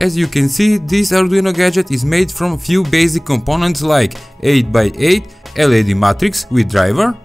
As you can see, this Arduino gadget is made from few basic components like 8x8 LED matrix with driver,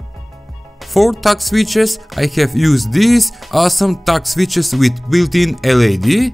4 takt switches, I have used these awesome takt switches with built-in LED,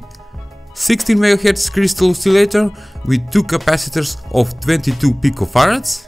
16 MHz crystal oscillator with two capacitors of 22 picofarads,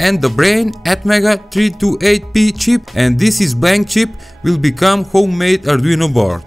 and the brain Atmega 328P chip and this is blank chip will become homemade Arduino board.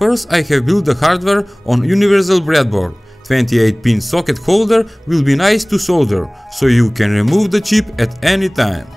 First I have built the hardware on universal breadboard. 28 pin socket holder will be nice to solder, so you can remove the chip at any time.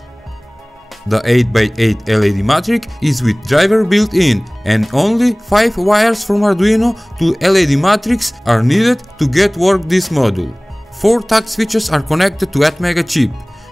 The 8x8 LED matrix is with driver built in and only 5 wires from Arduino to LED matrix are needed to get work this module. 4 takt switches are connected to Atmega chip.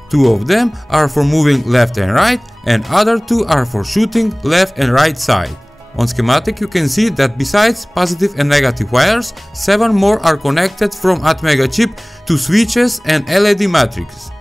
Two of them are for moving left and right and other two are for shooting left and right side. On schematic you can see that besides positive and negative wires, 7 more are connected from Atmega chip to switches and LED matrix.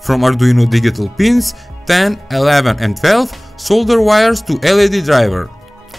From Arduino digital pins 10, 11 and 12 solder wires to LED driver.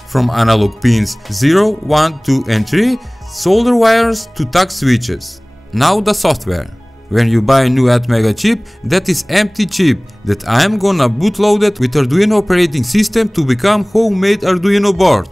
From analog pins 0, 1, 2 and 3 solder wires to takt switches. Now the software. When you buy a new Atmega chip, that is empty chip that I am gonna bootload it with Arduino operating system to become homemade Arduino board.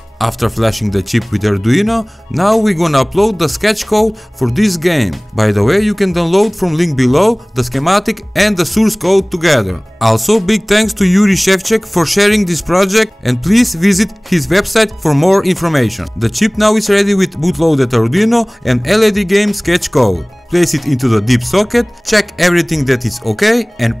After flashing the chip with Arduino, now we gonna upload the sketch code for this game. By the way, you can download from link below the schematic and the source code together. Also, big thanks to Yuri Shevchuk for sharing this project and please visit his website for more information. The chip now is ready with bootloaded Arduino and LED game sketch code place it into the deep socket, check everything that is ok and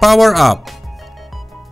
power up.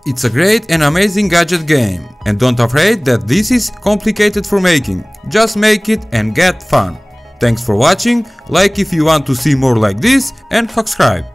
It's a great and amazing gadget game and don't afraid that this is complicated for making, just make it and get fun. Thanks for watching, like if you want to see more like this and subscribe.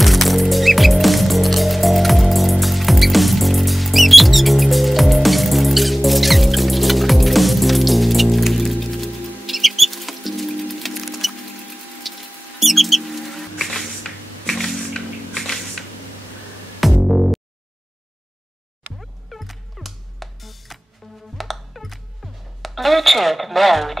Bluetooth mode.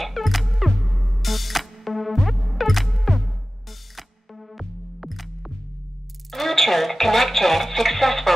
Bluetooth connected successfully.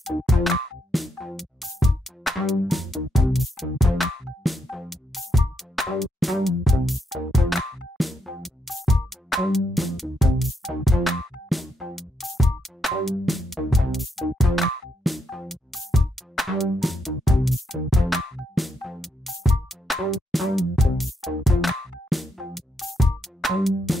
Bluetooth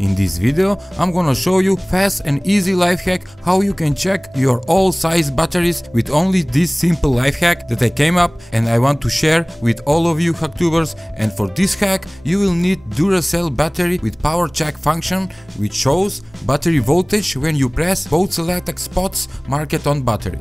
In this video I'm gonna show you fast and easy life hack how you can check your all size batteries with only this simple life hack that I came up and I want to share with all of you hacktubers and for this hack you will need Duracell battery with power check function which shows battery voltage when you press both selected spots marked on battery.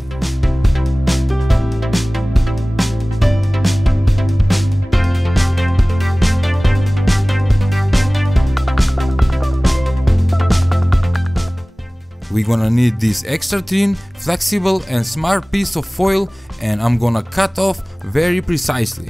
We're gonna need this extra thin, flexible and smart piece of foil and I'm gonna cut off very precisely.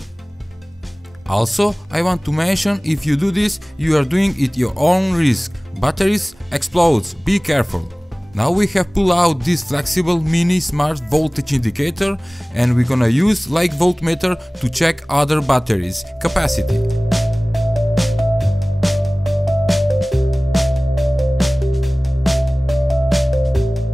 Also, I want to mention if you do this, you are doing it your own risk. Batteries explodes, be careful. Now we have pulled out this flexible mini smart voltage indicator and we're gonna use like voltmeter to check other batteries capacity.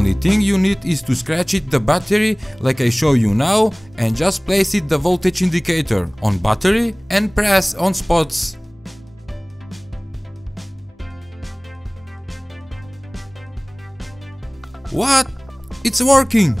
Only thing you need is to scratch it the battery like I show you now and just place it the voltage indicator on battery and press on spots. What? It's working!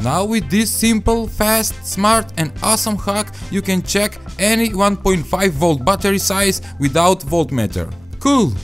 Now with this simple, fast, smart and awesome hack you can check any 1.5 volt battery size without voltmeter. Cool!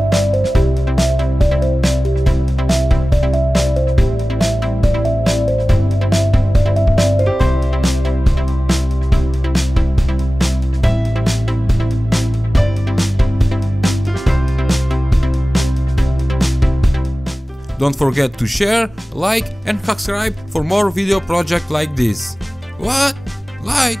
Don't forget to share, like and subscribe for more video project like this. What? Like?